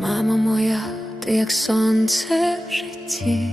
Мама моя, ти як сонце в житті,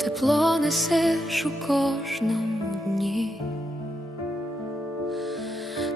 тепло несеш у кожному дні.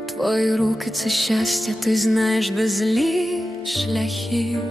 Твої руки це щастя, ти знаєш безліч шляхів.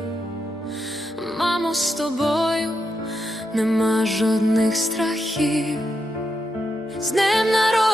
Мамо, з тобою нема жодних страхів. З днем народження,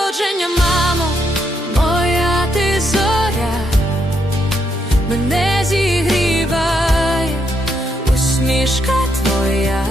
усмішка твоя,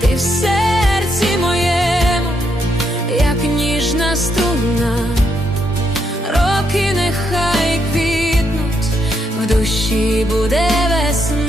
ти в серці моєму, як ніжна струна, роки нехай квітнуть, в душі буде весна.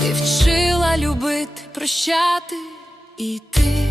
Ти вчила любити, прощати і ти.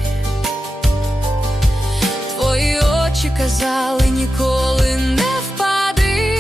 Твої очі казали ніколи не впади.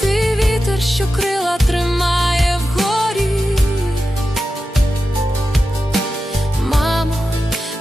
Ти вітер, що крила тримає вгорі. Мамо,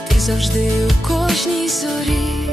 ти завжди у кожній зорі.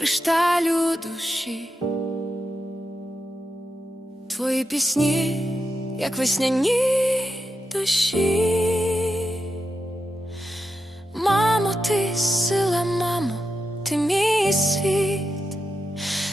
Кришталю душі. Твої пісні, як весняні дощі. Мамо, ти сила, мамо, ти мій світ,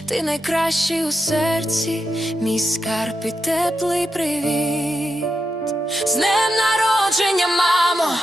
ти найкращий у серці, мій скарб і теплий привіт. З днем народження, мамо,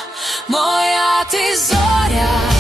моя ти зоря